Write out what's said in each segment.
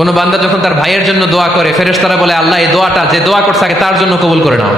কোনো বান্দা যখন তার ভাইয়ের জন্য দোয়া করে, ফেরেশতারা বলে, আল্লাহ, এই দোয়াটা যে দোয়া করছে আগে তার জন্য কবুল করে নাও।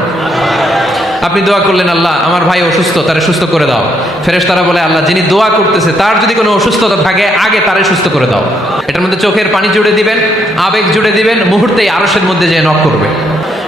আপনি দোয়া করলেন, আল্লাহ, আমার ভাই অসুস্থ, তারে সুস্থ করে দাও। ফেরেশতারা বলে, আল্লাহ, যিনি দোয়া করতেছে, তার যদি কোনো অসুস্থতা থাকে, আগে তারে সুস্থ করে দাও। এটার মধ্যে চোখের পানি জুড়ে দিবেন, আবেগ জুড়ে দিবেন, মুহূর্তেই আরসের মধ্যে যে নক করবে।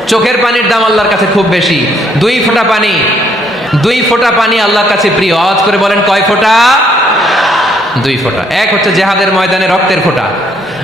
চোখের পানির দাম আল্লাহর কাছে খুব বেশি। দুই ফোঁটা পানি, দুই ফোঁটা পানি আল্লাহর কাছে প্রিয়। আওয়াজ করে বলেন, কয় ফোঁটা? দুই ফোঁটা। এক হচ্ছে জেহাদের ময়দানে রক্তের ফোঁটা।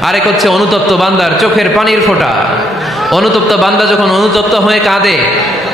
আরেক হচ্ছে অনুতপ্ত বান্দার চোখের পানির ফোঁটা। অনুতপ্ত বান্দা যখন অনুতপ্ত হয়ে কাঁদে,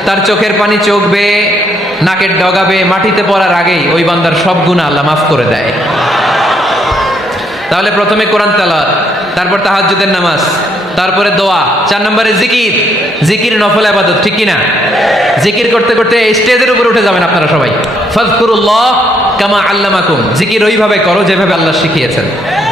তার চোখের পানি চোখ বেয়ে নাকের ডগাবে, মাটিতে পড়ার আগেই ওই বান্দার সব গুণা আল্লাহ মাফ করে দেয়। তাহলে প্রথমে কোরআন তালাত তারপর তাহাজ্জুদের নামাজ, তারপরে দোয়া, চার নম্বরে জিকির। জিকির নফল আবাদত, ঠিক কিনা? জিকির করতে করতে স্টেজের উপরে উঠে যাবেন আপনারা সবাই। ফাজকুরুল্লাহ কামা আল্লামাকুম। জিকির ওইভাবে করো যেভাবে আল্লাহ শিখিয়েছেন।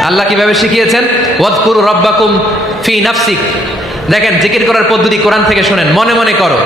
আল্লাহ কীভাবে শিখিয়েছেন? ওয়াজকুরু রব্বাকুম ফি নাফসিক। দেখেন, জিকির করার পদ্ধতি কোরআন থেকে শোনেন। মনে মনে করো।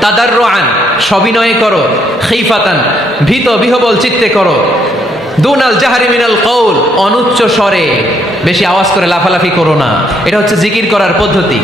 তাদার আন সবিনয়ে করো। খিফাতান, ভীত বিহবল চিত্তে করো। দুনাল জাহারি মিনাল কৌল, অনুচ্চ স্বরে। বেশি আওয়াজ করে লাফালাফি করো না। এটা হচ্ছে জিকির করার পদ্ধতি।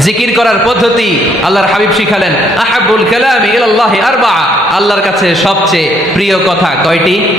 জিকির করার পদ্ধতি আল্লাহর হাবিব শিখালেন, আহাবুল কালাম ইলাল্লাহি আরবা আল্লাহর কাছে সবচেয়ে প্রিয় কথা কয়টি?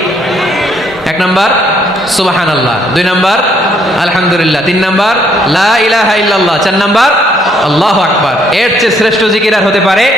এক নাম্বার সুবাহান আল্লাহ দুই নাম্বার? আলহামদুলিল্লাহ। তিন নাম্বার? লা ইলাহা ইল্লাল্লাহ। চার নাম্বার? আল্লাহ আকবার। এর চেয়ে শ্রেষ্ঠ জিকির হতে পারে?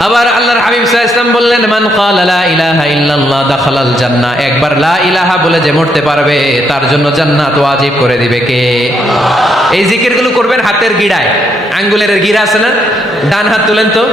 আবার আল্লাহর হাবিব ওয়াসাল্লাম বললেন, মান লা ইলাহা ইল্লাল্লাহ দাখালাল জান্নাহ। একবার লা ইলাহা বলে যে মরতে পারবে, তার জন্য জান্নাত ওয়াজিব করে দিবে কে? এই জিকিরগুলো করবেন হাতের গিড়ায়। আঙ্গুলের গিড়া আছে না? ডান হাত তুলেন তো।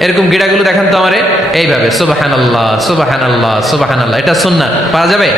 এরকম গিড়াগুলো দেখান তো আমারে। এইভাবে সুবাহান আল্লাহ সুবাহান আল্লাহ সুবাহান আল্লাহ এটা সুন্নাত। পাওয়া যাবে?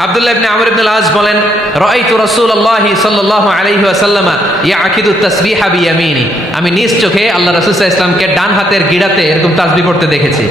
আব্দুল্লাহ ইবনে আমর ইবনে আজ বলেন, রাআইতু রাসূলুল্লাহ সাল্লাল্লাহু আলাইহি ওয়াসাল্লাম ইয়াকিদু তাসবিহা বিয়ামিনি। আমি নিজ চোখে আল্লাহ রাসূল সাল্লাল্লাহু ডান হাতের গিড়াতে এরকম তাসবিহ করতে দেখেছি।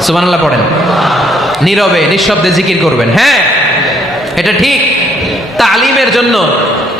সুবহানাল্লাহ পড়েন। নীরবে, নিঃশব্দে জিকির করবেন। হ্যাঁ এটা ঠিক। তালিমের জন্য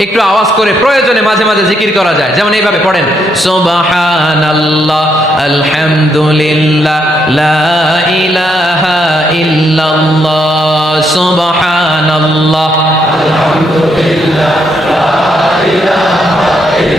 একটু আওয়াজ করে প্রয়োজনে মাঝে মাঝে জিকির করা যায়। যেমন এইভাবে পড়েন, সুবহানাল্লাহ, আলহামদুলিল্লাহ, লা ইলাহা ইল্লাল্লাহ।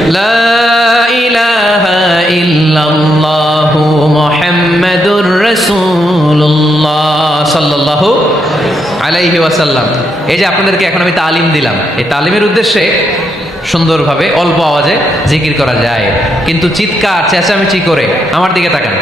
লা সাল্লাল্লাহু ওয়াসাল্লাম। এই যে আপনাদেরকে এখন আমি তালিম দিলাম। এই তালিমের উদ্দেশ্যে সুন্দরভাবে অল্প আওয়াজে জিকির করা যায়। কিন্তু চিৎকার, চেঁচামেচি করে আমার দিকে তাকান।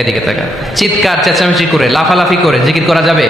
এদিকে তাকান। চিৎকার, চেঁচামেচি করে, লাফালাফি করে, জিকির করা যাবে?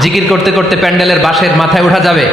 জিকির করতে করতে প্যান্ডেলের বাঁশের মাথায় ওঠা যাবে?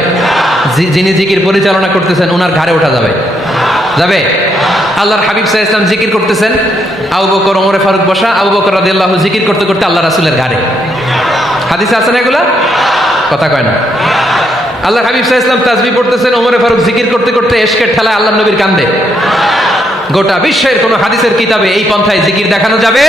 যিনি জিকির পরিচালনা করতেছেন ওনার ঘাড়ে ওঠা যাবে? যাবে? আল্লাহর হাবিব সাহা ইসলাম জিকির করতেছেন। আবু বকর, ওমরে ফারুক বসা, আবু বকর রাদিয়াল্লাহু জিকির করতে করতে আল্লাহ রাসূলের ঘাড়ে। হাদিসে আছে না এগুলা? কথা কয় না। আল্লাহ হাবিব সাহা ইসলাম তাজবি পড়তেছেন, ওমরে ফারুক জিকির করতে করতে এশকের ঠেলায় আল্লাহ নবীর কান্দে। গোটা বিশ্বের কোন হাদিসের কিতাবে এই পন্থায় জিকির দেখানো যাবে?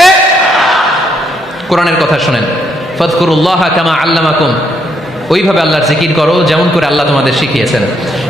কোরআনের কথা শোনেন। ওইভাবে আল্লাহর জিকির করো, যেমন করে আল্লাহ তোমাদের শিখিয়েছেন।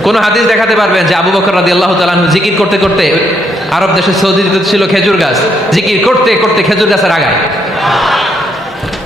কোন হাদিস দেখাতে পারবেন যে আবু বকর রাদি আল্লাহ তালাহু জিকির করতে করতে আরব দেশে সৌদিতে ছিল খেজুর গাছ। জিকির করতে করতে খেজুর গাছের আগায়।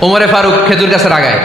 ওমরে ফারুক খেজুর গাছের আগায়।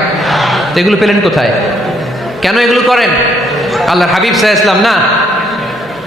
তো এগুলো পেলেন কোথায়? কেন এগুলো করেন? আল্লাহর হাবিব সাহা ইসলাম না।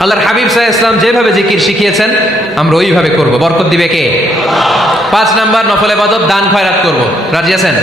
আল্লাহর হাবিব সাহা ইসলাম যেভাবে জিকির শিখিয়েছেন, আমরা ওইভাবে করব। বরকত দিবে কে? পাঁচ নাম্বার নফল এবাদত দান খয়রাত করব। রাজি আছেন?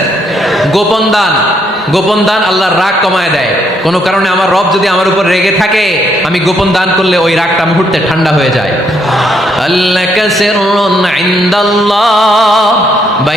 গোপন দান। গোপন দান আল্লাহর রাগ কমায় দেয়। কোনো কারণে আমার রব যদি আমার উপর রেগে থাকে, আমি গোপন দান করলে ওই রাগটা মুহূর্তে ঠান্ডা হয়ে যায়। আল্লাহ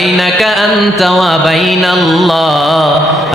বাইনাকা আনতা ওয়া বাইনাল্লাহ,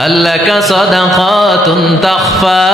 আল্লাকা সাদাকাতুন তাখফা,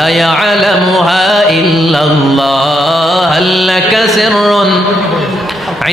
লা ইয়ালামুহা ইল্লাল্লাহ আল্লাকা সিররুন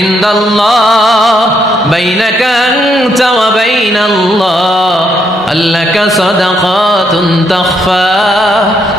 ইনদাল্লাহ, বাইনাকা আনতা ওয়া বাইনাল্লাহ, আল্লাকা সাদাকাতুন তাখফা,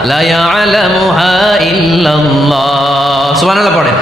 লা ইয়ালামুহা ইল্লাল্লাহ। সুবহানাল্লাহ পড়ে।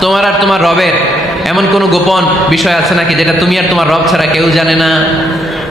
তোমার আর তোমার রবের এমন কোনো গোপন বিষয় আছে নাকি যেটা তুমি আর তোমার রব ছাড়া কেউ জানে না?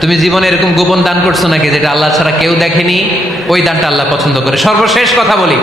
তুমি জীবনে এরকম গোপন দান করছ নাকি যেটা আল্লাহ ছাড়া কেউ দেখেনি? ওই দানটা আল্লাহ পছন্দ করে। সর্বশেষ কথা বলি।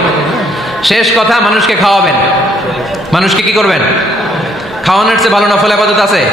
শেষ কথা, মানুষকে খাওয়াবেন। মানুষকে কি করবেন? খাওয়ানোর চেয়ে ভালো নফল আপাতত আছে?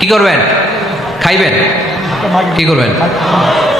কি করবেন? খাইবেন? কি করবেন?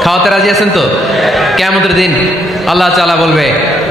খাওয়াতে রাজি আছেন তো? কেমতের দিন আল্লাহ তাআলা বলবে,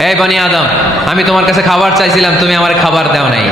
এই বানি আদম, আমি তোমার কাছে খাবার চাইছিলাম, তুমি আমার খাবার দাও নাই।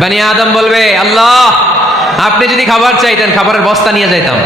বানি আদম বলবে, আল্লাহ, আপনি যদি খাবার চাইতেন, খাবারের বস্তা নিয়ে যাইতাম।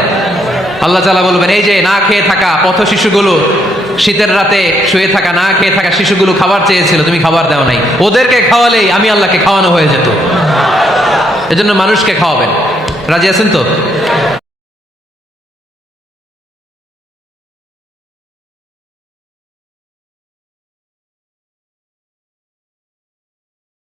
আল্লাহ তাআলা বলবেন, এই যে না খেয়ে থাকা পথ শিশুগুলো, শীতের রাতে শুয়ে থাকা, না খেয়ে থাকা শিশুগুলো খাবার চেয়েছিল, তুমি খাবার দাও নাই। ওদেরকে খাওয়ালেই আমি আল্লাহকে খাওয়ানো হয়ে যেত। এজন্য মানুষকে খাওয়াবেন। রাজি আছেন তো?